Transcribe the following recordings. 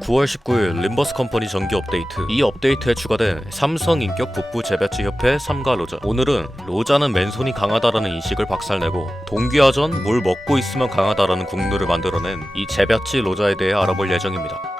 9월 19일 림버스 컴퍼니 정기 업데이트. 이 업데이트에 추가된 삼성 인격 북부 재배치 협회 삼가 로자 오늘은 로자는 맨손이 강하다라는 인식을 박살내고 동기화전 물 먹고 있으면 강하다라는 국룰을 만들어낸 이 재배치 로자에 대해 알아볼 예정입니다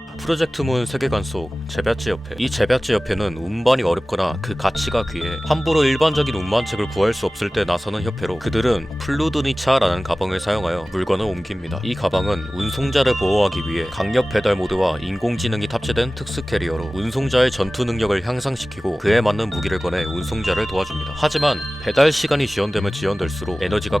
프로젝트 문 세계관 속 재배치 협회 이 재배치 협회는 운반이 어렵거나 그 가치가 귀해 함부로 일반적인 운반책을 구할 수 없을 때 나서는 협회로 그들은 플루드니차라는 가방을 사용하여 물건을 옮깁니다. 이 가방은 운송자를 보호하기 위해 강력 배달 모드와 인공지능이 탑재된 특수 캐리어로 운송자의 전투 능력을 향상시키고 그에 맞는 무기를 꺼내 운송자를 도와줍니다. 하지만 배달 시간이 지연되면 지연될수록 에너지가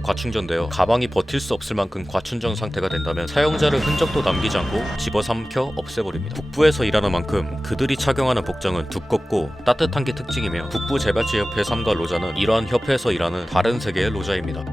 과충전되어 가방이 버틸 수 없을 만큼 과충전 상태가 된다면 사용자를 흔적도 남기지 않고 집어삼켜 없애버립니다. 북부에서 일하는 만큼 그들이 착용하는 복장은 두껍고 따뜻한 게 특징이며 북부 재배치 협회 삼가 로자는 이러한 협회에서 일하는 다른 세계의 로자입니다.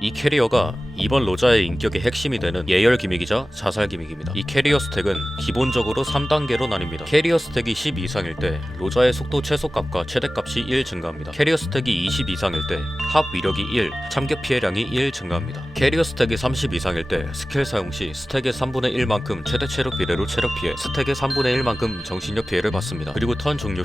이 캐리어가 이번 로자의 인격의 핵심이 되는 예열 기믹이자 자살 기믹입니다. 이 캐리어 스택은 기본적으로 3단계로 나뉩니다. 캐리어 스택이 10 이상일 때 로자의 속도 최소값과 최대값이 1 증가합니다. 캐리어 스택이 20 이상일 때 합 위력이 1, 참격 피해량이 1 증가합니다. 캐리어 스택이 30 이상일 때 스킬 사용 시 스택의 3분의 1만큼 최대 체력 비례로 체력 피해, 스택의 3분의 1만큼 정신력 피해를 받습니다. 그리고 턴 종료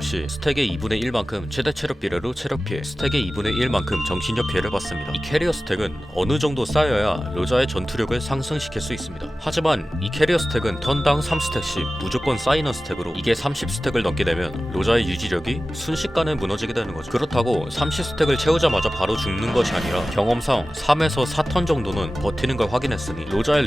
시 스택의 2분의 1만큼 최대 체력 비례로 체력 피해, 스택의 2분의 1만큼 정신력 피해를 받습니다. 이 캐리어 스택은 어느 정도 쌓여야 로자의 전투력을 상승시킬 수 있습니다. 하지만 이 캐리어 스택은 턴당 3스택씩 무조건 쌓이는 스택으로 이게 30스택을 넘게 되면 로자의 유지력이 순식간에 무너지게 되는 거죠. 그렇다고 30스택을 채우자마자 바로 죽는 것이 아니라 경험상 3에서 4턴 정도는 버티는 걸 확인했으니 로자의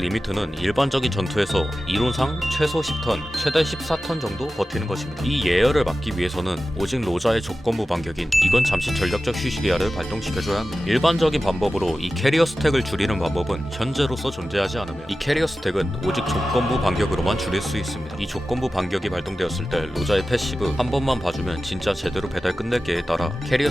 리미트는 일반적인 전투에서 이론상 최소 10턴, 최대 14턴 정도 버티는 것입니다. 이 예열을 막기 위해서는 오직 로자의 조건부 반격인 이건 잠시 전력적 휴식이야를 발동시켜줘야 합니다. 일반적인 방법으로 이 캐리어 스택을 줄이는 방법은 현재로서 존재하지 않으며 이 캐리어 스택은 오직 조건부 반격으로만 줄일 수 있습니다. 이 조건부 반격이 발동되었을 때 로자의 패시브 한 번만 봐주면 진짜 제대로 배달 끝낼게에 따라 캐리어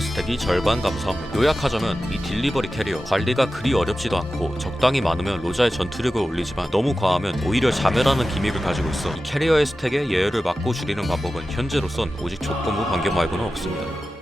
스택이 절반 감소합니다. 요약하자면 이 딜리버리 캐리어 관리가 그리 어렵지도 않고 적당히 많으면 로자의 전투력을 올리지만 너무 과하면 오히려 자멸하는 기믹을 가지고 있어 이 캐리어의 스택의 예열을 막고 줄이는 방법은 현재로선 오직 조건부 반격 말고는 없습니다.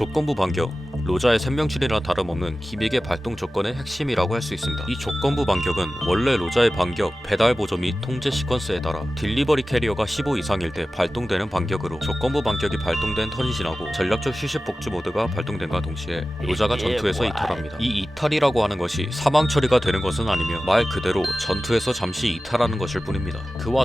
조건부 반격 로자의 생명줄이나 다름없는 기믹의 발동 조건의 핵심이라고 할 수 있습니다. 이 조건부 반격은 원래 로자의 반격, 배달 보조 및 통제 시퀀스에 따라 딜리버리 캐리어가 15 이상일 때 발동되는 반격으로 조건부 반격이 발동된 턴이 지나고 전략적 휴식 복주 모드가 발동된과 동시에 로자가 전투에서 이탈합니다. 이 이탈이라고 하는 것이 사망 처리가 되는 것은 아니며 말 그대로 전투에서 잠시 이탈하는 것일 뿐입니다. 그와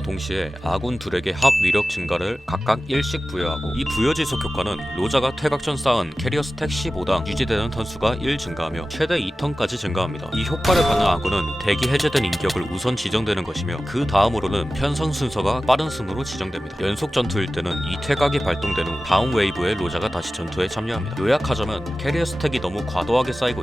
동시에 아군 둘에게 합 위력 증가를 각각 1씩 부여하고 이 부여 지속 효과는 로자가 퇴각 전 쌓은 캐리어 스택 15당 유지되는 턴수가 1 증가하며 최대 2턴까지 증가합니다. 이 효과를 받는 아군은 대기 해제된 인격을 우선 지정되는 것이며 그 다음으로는 편성 순서가 빠른 순으로 지정됩니다. 연속 전투일 때는 이 퇴각이 발동된 후 다음 웨이브의 로자가 다시 전투에 참여합니다. 요약하자면 캐리어 스택이 너무 과도하게 쌓이고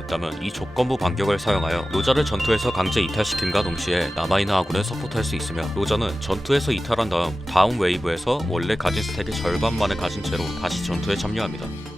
있다면 이 조건부 반격을 사용하여 로자를 전투에서 강제 이탈시킴과 동시에 남아있는 아군을 서포트할 수 있으며 로자는 전투에서 이탈한 다음 다음 웨이브에서 원래 가진 스택의 절반만을 가진 채로 다시 전투에 참여합니다.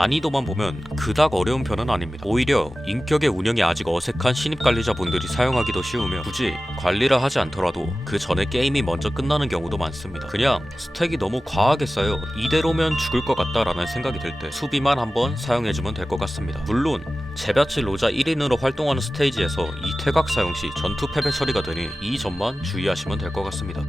난이도만 보면 그닥 어려운 편은 아닙니다. 오히려 인격의 운영이 아직 어색한 신입 관리자분들이 사용하기도 쉬우며 굳이 관리를 하지 않더라도 그 전에 게임이 먼저 끝나는 경우도 많습니다. 그냥 스택이 너무 과하게 쌓여 이대로면 죽을 것 같다라는 생각이 들 때 수비만 한번 사용해주면 될 것 같습니다. 물론 제바치 로자 1인으로 활동하는 스테이지에서 이 퇴각 사용 시 전투 패배 처리가 되니 이 점만 주의하시면 될 것 같습니다.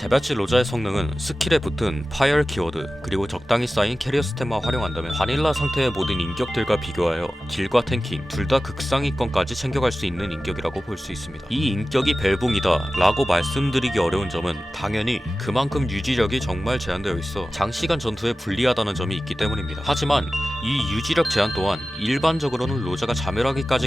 제바치 로자의 성능은 스킬에 붙은 파열 키워드 그리고 적당히 쌓인 캐리어 스템만 활용한다면 바닐라 상태의 모든 인격들과 비교하여 딜과 탱킹 둘 다 극상위권까지 챙겨갈 수 있는 인격이라고 볼 수 있습니다. 이 인격이 벨붕이다 라고 말씀드리기 어려운 점은 당연히 그만큼 유지력이 정말 제한되어 있어 장시간 전투에 불리하다는 점이 있기 때문입니다. 하지만 이 유지력 제한 또한 일반적으로는 로자가 자멸하기까지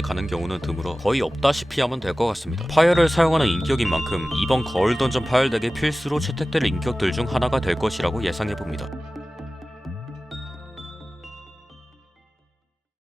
가는 경우는 드물어 거의 없다시피 하면 될 것 같습니다. 파열을 사용하는 인격인 만큼 이번 거울 던전 파열 덱의 필수 보스로 채택될 인격들 중 하나가 될 것이라고 예상해봅니다.